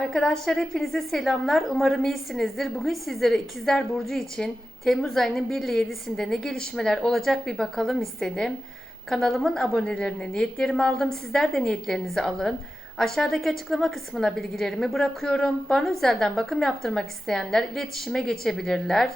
Arkadaşlar hepinize selamlar. Umarım iyisinizdir. Bugün sizlere ikizler Burcu için Temmuz ayının 1 ile 7'sinde ne gelişmeler olacak bir bakalım istedim. Kanalımın abonelerine niyetlerimi aldım. Sizler de niyetlerinizi alın. Aşağıdaki açıklama kısmına bilgilerimi bırakıyorum. Bana özelden bakım yaptırmak isteyenler iletişime geçebilirler.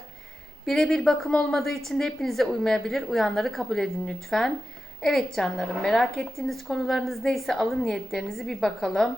Birebir bakım olmadığı için de hepinize uymayabilir. Uyanları kabul edin lütfen. Evet canlarım merak ettiğiniz konularınız neyse alın niyetlerinizi bir bakalım.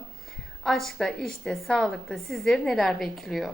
Aşkta, işte, sağlıkta sizleri neler bekliyor?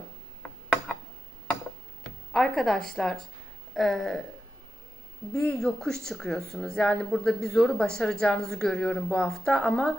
Arkadaşlar, e, bir yokuş çıkıyorsunuz. Yani burada bir zoru başaracağınızı görüyorum bu hafta ama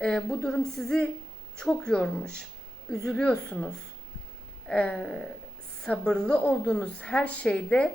e, bu durum sizi çok yormuş. Üzülüyorsunuz. E, sabırlı olduğunuz her şeyde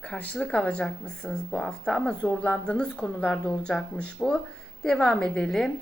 karşılık alacak mısınız bu hafta ama zorlandığınız konularda olacakmış bu. Devam edelim.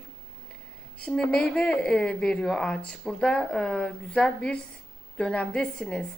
Şimdi meyve e, veriyor ağaç. Burada e, güzel bir dönemdesiniz.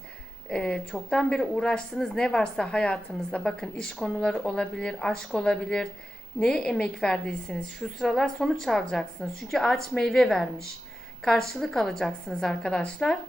E, çoktan beri uğraştığınız ne varsa hayatınızda bakın iş konuları olabilir, aşk olabilir. Neye emek verdiyseniz şu sıralar sonuç alacaksınız. Çünkü ağaç meyve vermiş. Karşılık alacaksınız arkadaşlar.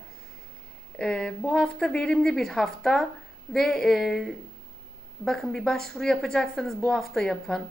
E, bu hafta verimli bir hafta ve e, bakın bir başvuru yapacaksanız bu hafta yapın.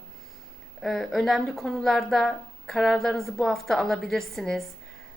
E, önemli konularda kararlarınızı bu hafta alabilirsiniz.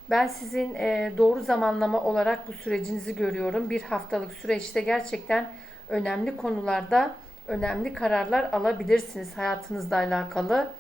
Ben sizin e, doğru zamanlama olarak bu sürecinizi görüyorum. Bir haftalık süreçte gerçekten önemli konularda önemli kararlar alabilirsiniz hayatınızla alakalı.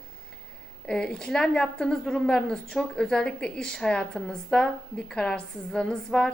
E, ikilem yaptığınız durumlarınız çok. Özellikle iş hayatınızda bir kararsızlığınız var.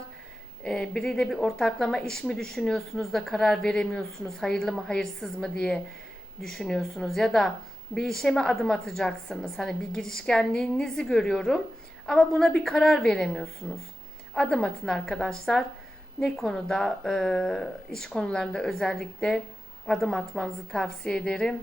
E, biriyle bir ortaklama iş mi düşünüyorsunuz da karar veremiyorsunuz. Hayırlı mı hayırsız mı diye düşünüyorsunuz. Ya da bir işe mi adım atacaksınız? Hani bir girişkenliğinizi görüyorum ama buna bir karar veremiyorsunuz. Adım atın arkadaşlar. Ne konuda, e, iş konularında özellikle adım atmanızı tavsiye ederim.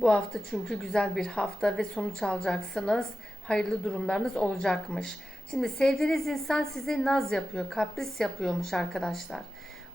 Bu hafta çünkü güzel bir hafta ve sonuç alacaksınız. Hayırlı durumlarınız olacakmış. Şimdi sevdiğiniz insan size naz yapıyor, kapris yapıyormuş arkadaşlar.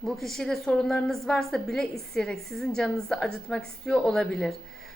Bu kişiyle sorunlarınız varsa bile isteyerek sizin canınızı acıtmak istiyor olabilir.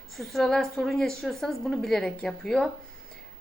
Şu sıralar sorun yaşıyorsanız bunu bilerek yapıyor.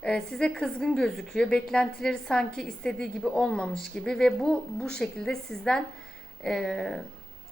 Ee, size kızgın gözüküyor. Beklentileri sanki istediği gibi olmamış gibi ve bu bu şekilde sizden e,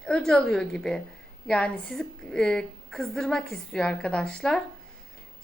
öc alıyor gibi. Yani sizi e, kızdırmak istiyor arkadaşlar.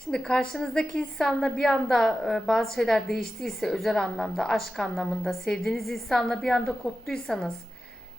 Şimdi karşınızdaki insanla bir anda e, bazı şeyler değiştiyse özel anlamda, aşk anlamında, sevdiğiniz insanla bir anda koptuysanız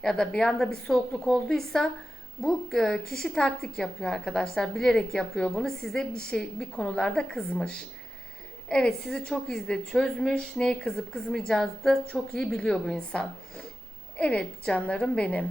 ya da bir anda bir soğukluk olduysa bu e, kişi taktik yapıyor arkadaşlar. Bilerek yapıyor bunu. Size bir şey bir konularda kızmış. Evet sizi çok izle çözmüş. Neye kızıp kızmayacağınızı da çok iyi biliyor bu insan. Evet canlarım benim.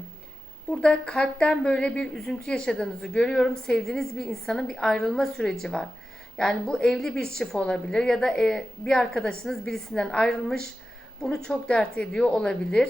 Burada kalpten böyle bir üzüntü yaşadığınızı görüyorum. Sevdiğiniz bir insanın bir ayrılma süreci var. Yani bu evli bir çift olabilir ya da e, bir arkadaşınız birisinden ayrılmış. Bunu çok dert ediyor olabilir.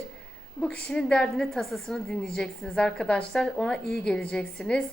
Bu kişinin derdini tasasını dinleyeceksiniz arkadaşlar. Ona iyi geleceksiniz.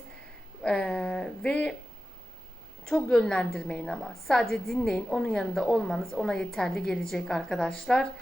Ee, ve çok yönlendirmeyin ama. Sadece dinleyin. Onun yanında olmanız ona yeterli gelecek arkadaşlar.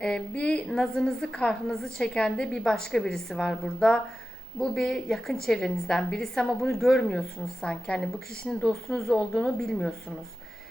Ee, bir nazınızı kahrınızı çeken de bir başka birisi var burada. Bu bir yakın çevrenizden birisi ama bunu görmüyorsunuz sanki. Yani bu kişinin dostunuz olduğunu bilmiyorsunuz.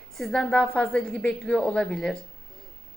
Sizden daha fazla ilgi bekliyor olabilir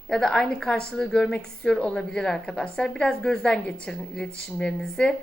ya da aynı karşılığı görmek istiyor olabilir arkadaşlar. Biraz gözden geçirin iletişimlerinizi.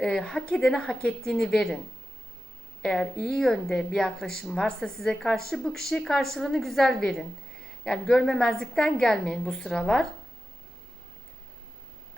E, hak edene hak ettiğini verin. Eğer iyi yönde bir yaklaşım varsa size karşı bu kişiye karşılığını güzel verin. Yani görmemezlikten gelmeyin bu sıralar.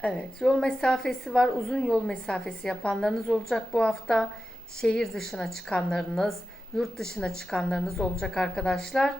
Evet, yol mesafesi var. Uzun yol mesafesi yapanlarınız olacak bu hafta. Şehir dışına çıkanlarınız, yurt dışına çıkanlarınız olacak arkadaşlar.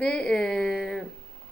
Ve eee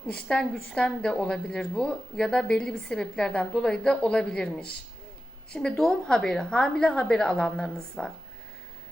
İşten güçten de olabilir bu ya da belli bir sebeplerden dolayı da olabilirmiş. Şimdi doğum haberi, hamile haberi alanlarınız var.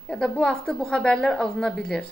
Ya da bu hafta bu haberler alınabilir.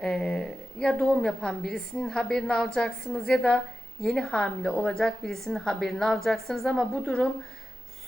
Ee, ya doğum yapan birisinin haberini alacaksınız ya da yeni hamile olacak birisinin haberini alacaksınız ama bu durum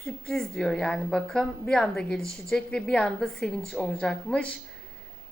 sürpriz diyor yani bakın bir anda gelişecek ve bir anda sevinç olacakmış.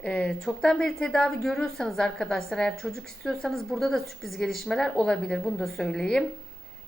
Ee, çoktan beri tedavi görüyorsanız arkadaşlar eğer çocuk istiyorsanız burada da sürpriz gelişmeler olabilir. Bunu da söyleyeyim.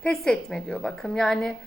Pes etme diyor bakın yani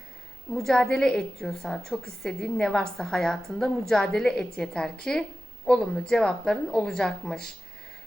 mücadele et diyor sana. Çok istediğin ne varsa hayatında mücadele et yeter ki olumlu cevapların olacakmış.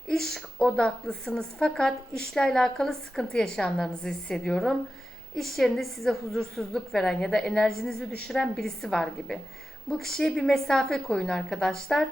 İş odaklısınız fakat işle alakalı sıkıntı yaşayanlarınızı hissediyorum. İş yerinde size huzursuzluk veren ya da enerjinizi düşüren birisi var gibi. Bu kişiye bir mesafe koyun arkadaşlar.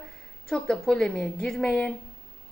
Çok da polemiğe girmeyin.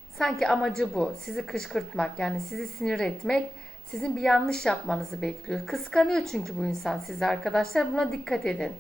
Sanki amacı bu. Sizi kışkırtmak yani sizi sinir etmek. Sizin bir yanlış yapmanızı bekliyor. Kıskanıyor çünkü bu insan sizi arkadaşlar. Buna dikkat edin.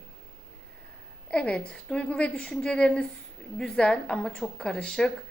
Evet, duygu ve düşünceleriniz güzel ama çok karışık.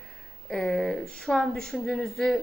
Ee, şu an düşündüğünüzü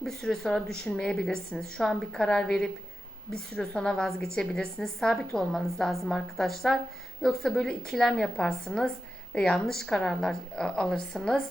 bir süre sonra düşünmeyebilirsiniz. Şu an bir karar verip bir süre sonra vazgeçebilirsiniz. Sabit olmanız lazım arkadaşlar. Yoksa böyle ikilem yaparsınız ve yanlış kararlar e, alırsınız.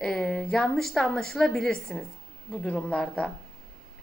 Ee, yanlış da anlaşılabilirsiniz bu durumlarda.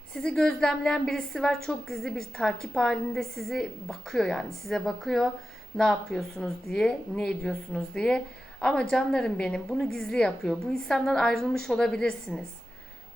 Sizi gözlemleyen birisi var. Çok gizli bir takip halinde sizi bakıyor yani. Size bakıyor ne yapıyorsunuz diye, ne ediyorsunuz diye. Ama canlarım benim bunu gizli yapıyor. Bu insandan ayrılmış olabilirsiniz.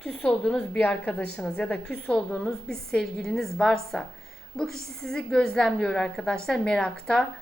Küs olduğunuz bir arkadaşınız ya da küs olduğunuz bir sevgiliniz varsa bu kişi sizi gözlemliyor arkadaşlar merakta.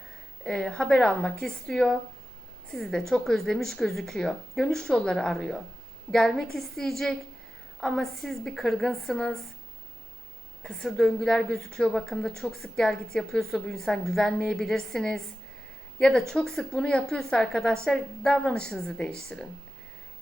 E, haber almak istiyor. Sizi de çok özlemiş gözüküyor. Dönüş yolları arıyor. Gelmek isteyecek ama siz bir kırgınsınız. Kısır döngüler gözüküyor bakımda çok sık gel git yapıyorsa bu insan güvenmeyebilirsiniz. Ya da çok sık bunu yapıyorsa arkadaşlar davranışınızı değiştirin.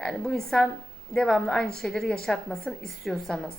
Yani bu insan devamlı aynı şeyleri yaşatmasın istiyorsanız.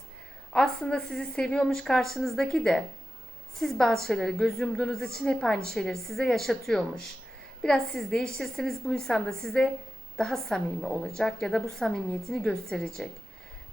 Aslında sizi seviyormuş karşınızdaki de siz bazı şeyleri göz yumduğunuz için hep aynı şeyleri size yaşatıyormuş. Biraz siz değiştirseniz bu insan da size daha samimi olacak ya da bu samimiyetini gösterecek.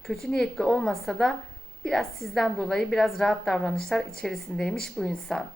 Kötü niyetli olmasa da biraz sizden dolayı biraz rahat davranışlar içerisindeymiş bu insan.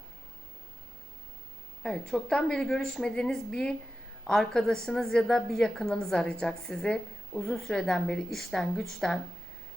Evet, çoktan beri görüşmediğiniz bir arkadaşınız ya da bir yakınınız arayacak sizi. Uzun süreden beri işten, güçten,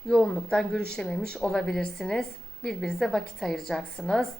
yoğunluktan görüşememiş olabilirsiniz. Birbirinize vakit ayıracaksınız.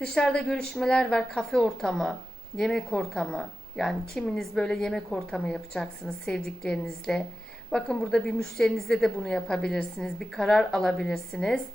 Dışarıda görüşmeler var, kafe ortamı, yemek ortamı. Yani kiminiz böyle yemek ortamı yapacaksınız sevdiklerinizle. Bakın burada bir müşterinizle de bunu yapabilirsiniz. Bir karar alabilirsiniz.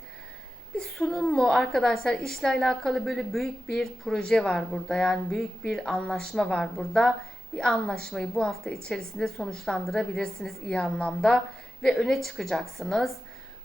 Bir sunum mu arkadaşlar işle alakalı böyle büyük bir proje var burada. Yani büyük bir anlaşma var burada. Bir anlaşmayı bu hafta içerisinde sonuçlandırabilirsiniz iyi anlamda ve öne çıkacaksınız.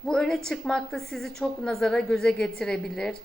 Bu öne çıkmak da sizi çok nazara göze getirebilir.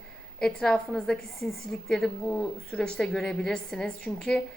Etrafınızdaki sinsilikleri bu süreçte görebilirsiniz. Çünkü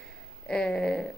e,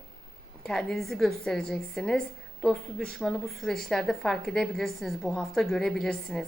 kendinizi göstereceksiniz. Dostu düşmanı bu süreçlerde fark edebilirsiniz. Bu hafta görebilirsiniz.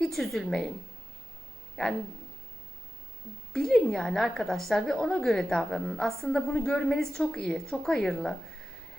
Hiç üzülmeyin. Yani bilin yani arkadaşlar ve ona göre davranın. Aslında bunu görmeniz çok iyi, çok hayırlı.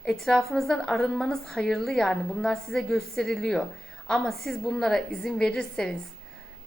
Etrafınızdan arınmanız hayırlı yani. Bunlar size gösteriliyor. Ama siz bunlara izin verirseniz,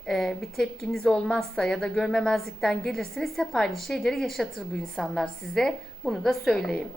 bir tepkiniz olmazsa ya da görmemezlikten gelirsiniz hep aynı şeyleri yaşatır bu insanlar size. Bunu da söyleyeyim.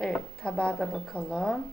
Evet tabağa da bakalım.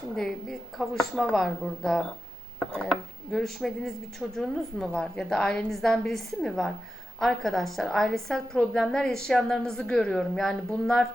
Şimdi bir kavuşma var burada. Ee, görüşmediğiniz bir çocuğunuz mu var ya da ailenizden birisi mi var? Arkadaşlar ailesel problemler yaşayanlarınızı görüyorum. Yani bunlar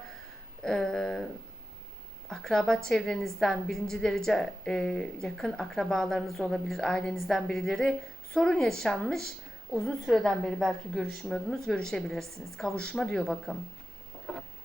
e, akraba çevrenizden birinci derece e, yakın akrabalarınız olabilir, ailenizden birileri sorun yaşanmış. Uzun süreden beri belki görüşmüyordunuz, görüşebilirsiniz. Kavuşma diyor bakın.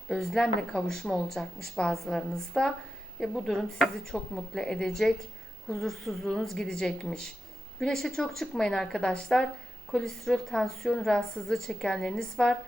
Özlemle kavuşma olacakmış bazılarınızda ve bu durum sizi çok mutlu edecek huzursuzluğunuz gidecekmiş. Güneşe çok çıkmayın arkadaşlar. Kolesterol, tansiyon rahatsızlığı çekenleriniz var.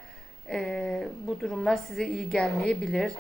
Ee, bu durumlar size iyi gelmeyebilir.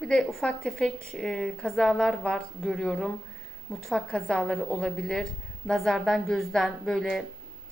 Bir de ufak tefek e, kazalar var görüyorum. Mutfak kazaları olabilir. Nazardan gözden böyle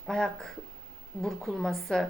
ayak burkulması.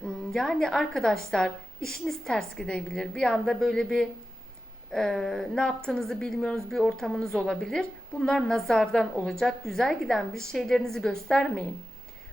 Hmm, yani arkadaşlar işiniz ters gidebilir. Bir anda böyle bir e, ne yaptığınızı bilmiyorsunuz bir ortamınız olabilir. Bunlar nazardan olacak. Güzel giden bir şeylerinizi göstermeyin.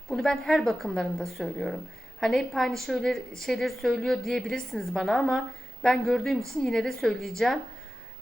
Bunu ben her bakımlarında söylüyorum. Hani hep aynı şeyler, şeyleri söylüyor diyebilirsiniz bana ama ben gördüğüm için yine de söyleyeceğim.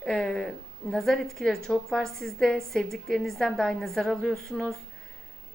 Ee, nazar etkileri çok var sizde. Sevdiklerinizden dahi nazar alıyorsunuz.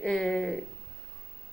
Ee,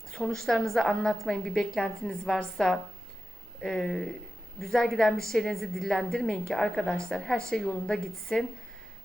sonuçlarınızı anlatmayın. Bir beklentiniz varsa e, güzel giden bir şeylerinizi dillendirmeyin ki arkadaşlar her şey yolunda gitsin.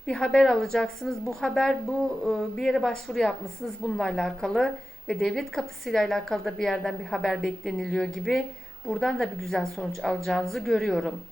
Bir haber alacaksınız. Bu haber bu e, bir yere başvuru yapmışsınız bununla alakalı ve devlet kapısıyla alakalı da bir yerden bir haber bekleniliyor gibi. Buradan da bir güzel sonuç alacağınızı görüyorum.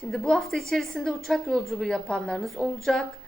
Şimdi bu hafta içerisinde uçak yolculuğu yapanlarınız olacak.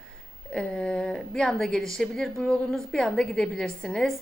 Ee, bir anda gelişebilir bu yolunuz, bir anda gidebilirsiniz.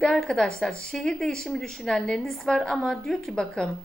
Ve arkadaşlar şehir değişimi düşünenleriniz var ama diyor ki bakın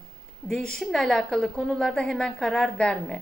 değişimle alakalı konularda hemen karar verme.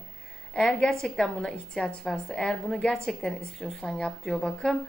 Eğer gerçekten buna ihtiyaç varsa, eğer bunu gerçekten istiyorsan yap diyor bakın.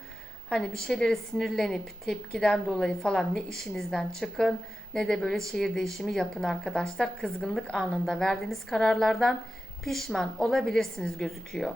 Hani bir şeylere sinirlenip tepkiden dolayı falan ne işinizden çıkın ne de böyle şehir değişimi yapın arkadaşlar. Kızgınlık anında verdiğiniz kararlardan pişman olabilirsiniz gözüküyor.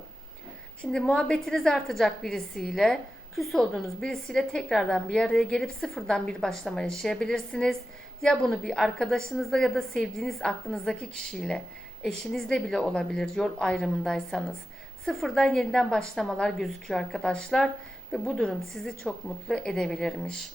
Şimdi muhabbetiniz artacak birisiyle, küs olduğunuz birisiyle tekrardan bir araya gelip sıfırdan bir başlama yaşayabilirsiniz. Ya bunu bir arkadaşınızla ya da sevdiğiniz aklınızdaki kişiyle, eşinizle bile olabilir yol ayrımındaysanız. Sıfırdan yeniden başlamalar gözüküyor arkadaşlar ve bu durum sizi çok mutlu edebilirmiş.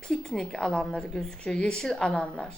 Piknik alanları gözüküyor, yeşil alanlar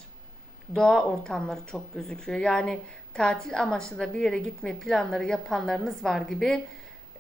doğa ortamları çok gözüküyor. Yani tatil amaçlı da bir yere gitme planları yapanlarınız var gibi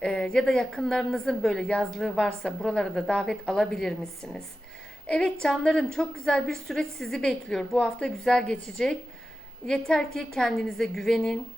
Ee, ya da yakınlarınızın böyle yazlığı varsa buralara da davet alabilir misiniz? Evet canlarım çok güzel bir süreç sizi bekliyor. Bu hafta güzel geçecek. Yeter ki kendinize güvenin.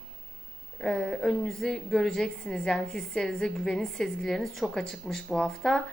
Ee, önünüzü göreceksiniz. Yani hislerinize güvenin. Sezgileriniz çok açıkmış bu hafta.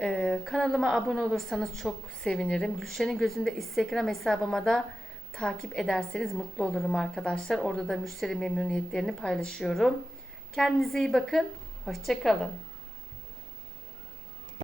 Ee, kanalıma abone olursanız çok sevinirim. Gülşen'in gözünde Instagram hesabıma da takip ederseniz mutlu olurum arkadaşlar. Orada da müşteri memnuniyetlerini paylaşıyorum. Kendinize iyi bakın. Hoşçakalın.